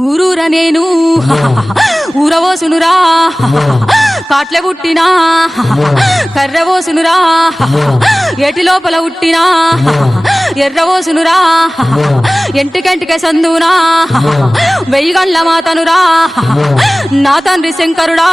ఊరూర నేను. ఊరవోసునురా కాట్ల పుట్టినా. కర్రవోసునురా ఎటి లోపల ఉట్టినా. ఎర్రవోసునురా ఎంటికెంటికే సందునా వెయ్యి గండ్ల మాతనురా. నా తండ్రి శంకరుడా.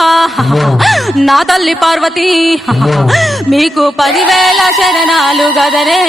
నా తల్లి పార్వతి. మీకు పదివేల శరణాలు గదరే.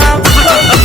Oh,